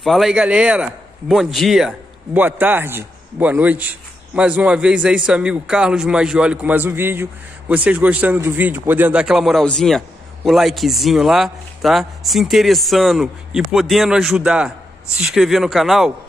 Fala aí galera, bom dia, boa tarde, boa noite. Mais uma vez aí seu amigo Carlos Magioli com mais um vídeo. Vocês gostando do vídeo, podendo dar aquela moralzinha, o likezinho lá, tá? Se interessando e podendo ajudar, se inscrever no canal.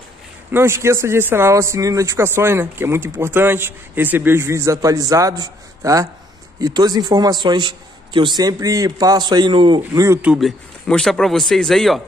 Não esqueça de acionar o sininho de notificações, né? Que é muito importante receber os vídeos atualizados, tá? E todas as informações que eu sempre passo aí no, no YouTube. Vou mostrar para vocês aí, ó.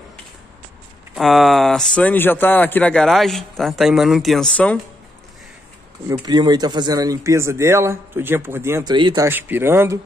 A Sunny já tá aqui na garagem, tá? Tá em manutenção. Meu primo aí tá fazendo a limpeza dela, todinha por dentro aí, tá aspirando.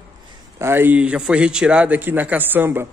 Aí já foi retirado aqui na caçamba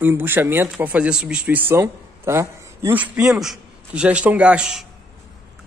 o embuchamento para fazer a substituição, tá? E os pinos que já estão gastos.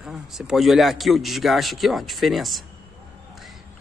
Tá? Você pode olhar aqui o desgaste aqui, ó, a diferença.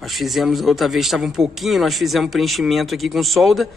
Nós fizemos, outra vez estava um pouquinho, nós fizemos preenchimento aqui com solda,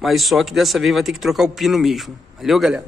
mas só que dessa vez vai ter que trocar o pino mesmo. Valeu, galera?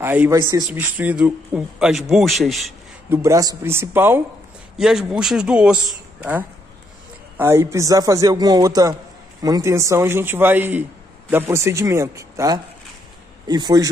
Aí vai ser substituído as buchas do braço principal e as buchas do osso, tá? Aí precisar fazer alguma outra manutenção, a gente vai dar procedimento, tá? E foi,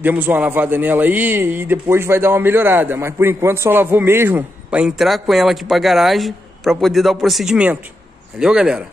demos uma lavada nela aí e depois vai dar uma melhorada. Mas por enquanto só lavou mesmo para entrar com ela aqui para garagem para poder dar o procedimento. Valeu, galera?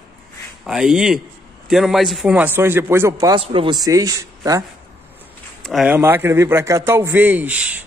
Aí, tendo mais informações, depois eu passo para vocês, tá? Aí a máquina veio para cá, talvez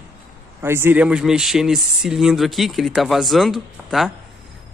nós iremos mexer nesse cilindro aqui, que ele tá vazando, tá?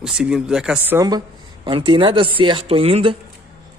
O cilindro da caçamba, mas não tem nada certo ainda.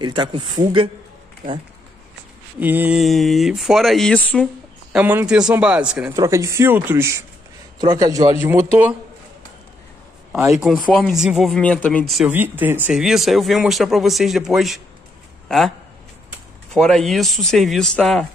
Ele tá com fuga, tá? E fora isso, é manutenção básica, né? Troca de filtros, troca de óleo de motor, Aí, conforme desenvolvimento também do servi serviço, aí eu venho mostrar para vocês depois, tá? Fora isso, o serviço está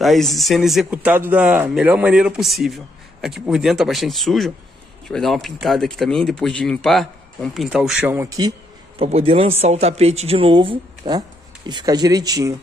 tá sendo executado da melhor maneira possível. Aqui por dentro tá bastante sujo. A gente vai dar uma pintada aqui também, depois de limpar. Vamos pintar o chão aqui, para poder lançar o tapete de novo, tá? E ficar direitinho.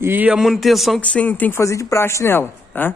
E a manutenção que você tem que fazer de praxe nela, tá?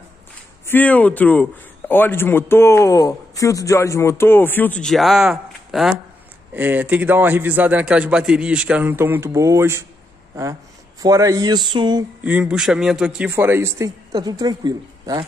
Filtro, óleo de motor, filtro de óleo de motor, filtro de ar, tá? É, tem que dar uma revisada naquelas baterias que elas não estão muito boas, tá? Fora isso, e o embuchamento aqui, fora isso, tem, tá tudo tranquilo, tá?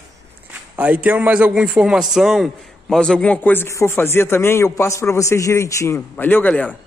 Aí tem mais alguma informação, mais alguma coisa que for fazer também, eu passo para vocês direitinho. Valeu, galera?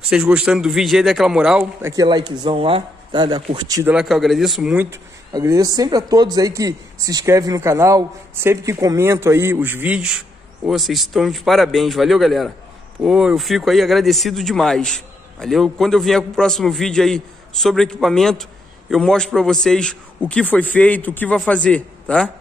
Vocês gostando do vídeo aí, daquela moral, daquele likezão lá, tá? da curtida lá, que eu agradeço muito. Agradeço sempre a todos aí que se inscrevem no canal, sempre que comentam aí os vídeos. Pô, vocês estão de parabéns, valeu galera. Pô, eu fico aí agradecido demais. Valeu? Quando eu vier com o próximo vídeo aí sobre equipamento, eu mostro para vocês o que foi feito, o que vai fazer, tá?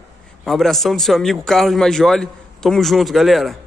Um abração do seu amigo Carlos Majoli. Tamo junto, galera.